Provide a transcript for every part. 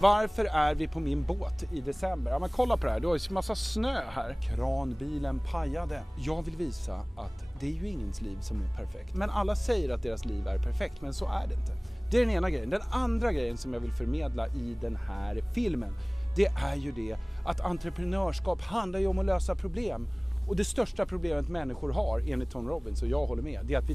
Varför är vi på min båt i december? Ja men kolla på det här, det har ju massa snö här. Kranbilen pajade. Jag vill visa att det är ju ingens liv som är perfekt. Men alla säger att deras liv är perfekt, men så är det inte. Det är den ena grejen. Den andra grejen som jag vill förmedla i den här filmen, det är ju det att entreprenörskap handlar ju om att lösa problem. Och det största problemet människor har, enligt Tom Robbins, och jag håller med, det är att vi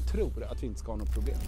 tror att vi inte ska ha något problem.